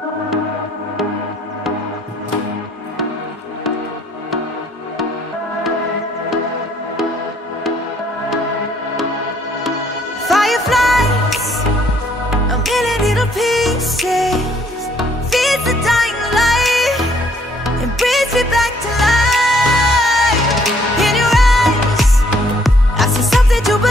Música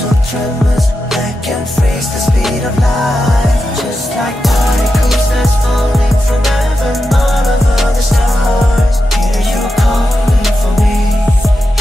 To tremors that can freeze the speed of light. Just like particles that's falling from heaven all over the stars. Hear you calling for me,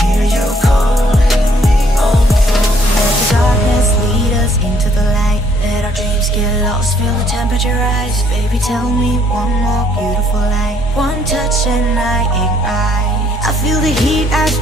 hear you calling me on the phone. Let the darkness lead us into the light. Let our dreams get lost, feel the temperature rise. Baby, tell me one more beautiful light. One touch and I ignite. I feel the heat as